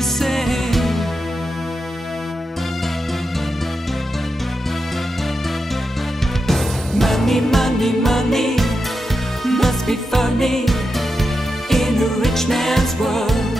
to say. Money, money, money must be funny in a rich man's world.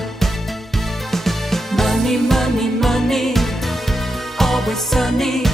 Money, money, money, always sunny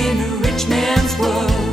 in a rich man's world.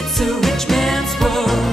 It's a rich man's world.